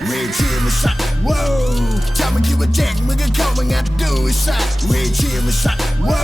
Red chill me shot, whoa. Come and give a jack, มึงก็เข้ามางัดดูไอ้สัตว์ Red chill me shot, whoa.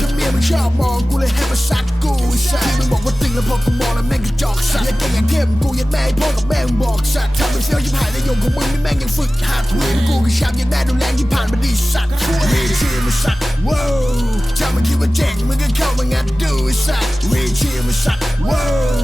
ถ้าเมียมึงชอบมองกูเลยให้มาซัดกูไอ้สัตว์ที่มึงบอกว่าตึงแล้วพอกูมองแล้วแม่งก็จอกสัตว์อย่าเก่งอย่าเข้มกูอย่าแม่ให้พ่อกับแม่มึงบอกสัตว์ทำเป็นเซลล์ยิบหายในยงของมึงนี่แม่งยังฝึกหัดเวรกูคือชามยังได้ดูแลที่ผ่านมาดีสัตว์ Red chill me shot, whoa. ถ้ามึงคิดว่าเจ๋งมึงก็เข้ามางัดดูไอ้สัตว์ Red chill me shot, whoa.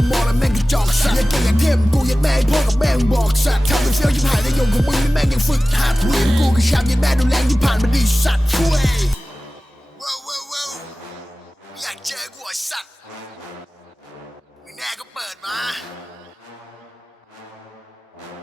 กูมองแล้วแม่งกระจอกสัตว์อย่าเก่งอย่างเข้มกูยันแม่ให้พ่อกับแม่มึงบอกสัตว์ทำเป็นเฟี้ยวยิบหายในโยงของมึงนี่แม่งยังฝึกหัดเวรกูคือแชมป์ยันแม่ดูแรงที่ผ่านมาดีสัตว์ช่วยว้าวว้าวว้าวไม่อยากเจอกูไอ้สัตว์มีแน่ก็เปิดมา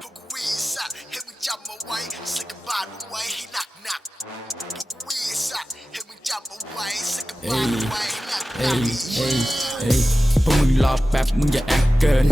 พวกกูวีสัตว์ให้มึงจำเอาไว้ใส่กระบาดมึงไว้ให้หนักหนักๆพวกกูวีสัตว์ให้มึงจำเอาไว้ใส่กระบาดมึงไว้ให้หนักหนั เอ้กยเอ้ยเอ้ยพวกมึงรอแป๊บมึงอย่าแอคเกิน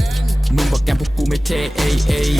มึงบอกแกมพวกกูไม่เท่เอ้ยเอ้ย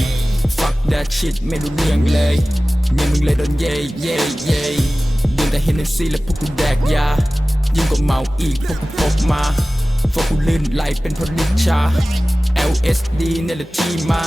fuck that shit ไม่รู้เรื่องเลยเมียมึงเลยโดนเย่เย่เย่ดื่มแต่เฮนเนซี่แล้วพวกกูแดกยา ยิ่งกว่าเมาอีกพวกกูพกมาพวกกูลื่นไหลเป็นเพราะลิชา LSD เนี่ยแหละที่มา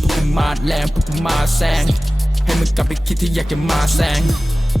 พวกกูมาแรงพวกกูมาแซง ให้มึงกลับไปคิดที่อยากจะมาแซง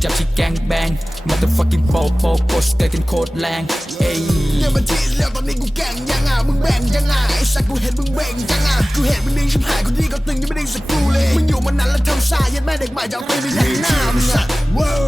จับที่แกงแบง motherfucking โปโปโกสเตอร์กันโคตรแรงเอ้ยเนี่ยมันทีแล้วตอนนี้กูแก่งยังอะมึงแบ่งยังอะไอ้สัตว์กูเห็นมึงแบ่งยังอะกูเห็นมึงนิ่งชิบหายคนนี้ก็ตึงยังไม่ได้สักกูเลยมึงอยู่มานานแล้วทำซ่ายัดแม่เด็กใหม่จะเอาไปในยันหน้ามึงอะว้าว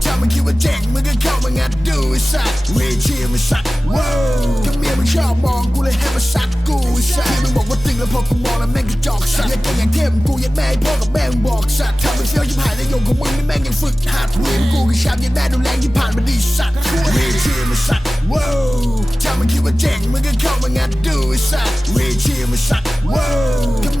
ถ้ามึงคิดว่าเจ๋งมึงก็เข้ามางัดดูไอ้สัตว์เวทีมันสัตว์ว้าวถ้าเมียมึงชอบมองกูเลยให้มาซัดกูไอ้สัตว์ที่มึงบอกว่าตึงแล้วพอกูมองแล้วแม่งกระจอกสัตว์อย่าเก่งอย่างเข้มกูยัดแม่ให้พ่อกับแม่มึงบอกสัตว์ทำเป็นเฟี้ยวยิบหายในโยงของมึงนี่แม่งยัง ฝึกหัดเวรกูคือแชมป์ยัดแม่ดูแรงที่ผ่านมาดีสัตว์เวทีมันสัตว์ว้าวถ้ามึงคิดว่าเจ๋งมึงก็เข้ามางัดดูไอ้สัตว์เวทีมันสัตว์ว้าวถ้าเ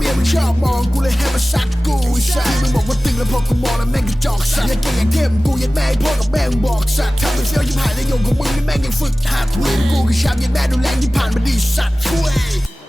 มียมึงชอบมองกูเลยให้มาซัดกูไอ้สัตว์ที่มึงบอกว่าตึงแล้วพอกูมองแล้วแม่งกระจอกสัตว์อย่าเก่งอย่างเข้มกูยัดแม่ให้พ่อกับแม่มึงบอกสัตว์ทำเป็นเฟี้ยวยิบหายในโยงของมึงนี่แม่งยังฝึกหัดเวรกูคือแชมป์ยัดแม่ดูแรงที่ผ่านมาดีสัตว์ช่วย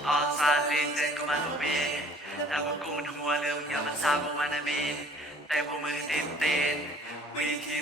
ออซาลีนเจนก็มาทุกปีแต่พวกกูมันหัวเรื่องอย่ามันซาพวกมันนะบีแต่พวกมือติดติด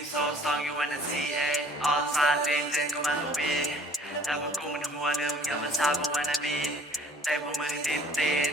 วีทีมโซสตองอยู่วันนั้นซีเอออซาลีนเจนก็มาทุกปีแต่พวกกูมันหัวเรื่องอย่ามันซาพวกมันนะบีนแต่พวกมือติดติด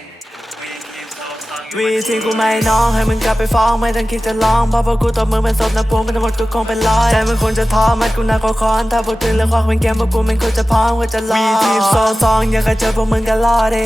วีทีมโซสตองอยู่วีวันนั้นทีกูไม่น้องให้มึงกลับไปฟ้องไม่ต้องคิดจะร้องเพราะพวกกูตัวมึงเป็นศพนะพวงเป็นทั้งหมดกูคงเป็นร้อยใจมึงคงจะท้อมัดกูหนักกว่าคอนถ้าพวกตึงแล้วควักเป็นเกมพวกกูมันคงจะพร้อมก็จะรอวีทีโซซองอยากจะเจอพวกมึงก็รอเด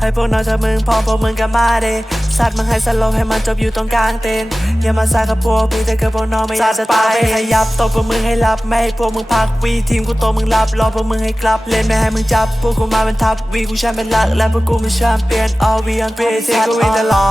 ให้พวกน้องเธอมึงพอพวกมึงก็มาเด สัตว์มึงให้สลบให้มันจบอยู่ตรงกลางเต็นท์อย่ามาซากับพวกพี่แต่เกิดพวกน้องไม่อยากจะตายไม่ให้ยับตบพวกมึงให้รับไม่ให้พวกมึงพักวีทีมกูโตมึงรับรอพวกมึงให้กลับเล่นไม่ให้มึงจับพวกกูมาเป็นทัพวีกูแชมป์เป็นหลักและพวกกูเป็นแชมเปี้ยน all we on วีทีกูวินตลอ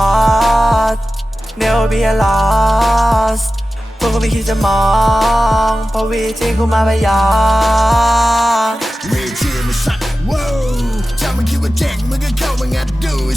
ด never be a loss พวกกูไม่คิดจะมองเพราะวีทีกูมาพยองเว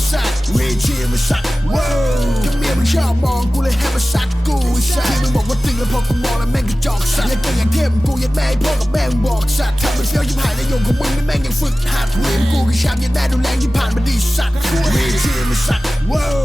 สัตว์เวทีมันสัตว์ว้าวถ้าเมียมึงชอบมองกูเลยให้มาซัดกูอ้สัตว์ที่มึงบอกว่าตึงแล้วพอกูมองแล้วแม่งกระจอกสัตว์อย่าเก่งอย่างเข้มกูยัดแม่ให้พ่อกับแม่งบอกสัตว์ทำเป็นเฟี้ยวยิบหายในโยงของมึงนี่แม่งยังฝึกหัดเวรกูคือแชมยัดแม่ดูแรงที่ผ่านมาดีสัตว์เวทีมันสัตว์ว้าว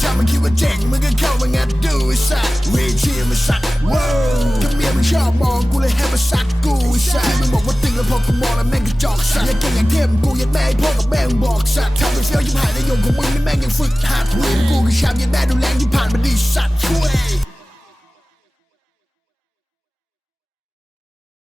ถ้ามึงคิดว่าเจ๋งมึงก็เข้ามางัดดูอ้สัตว์เวทีมันสัตว์ว้าวถ้าเมียมึงชอบมองกูเลยให้มาซัดกูไอ้สัตว์ที่มึงบอกว่าตึงแล้วพอ กูมองแล้วแม่งกระจอกสัตว์อย่าเก่งอย่างเข้มกูยัดแม่ให้พ่อกับแม่มึงบอกสัตว์ทำเป็นเฟี้ยวยิบหายในโยงของมึงนี่แม่งยังฝึกหัดเวรกูคือแชมป์ยัดแม่ดูแรงที่ผ่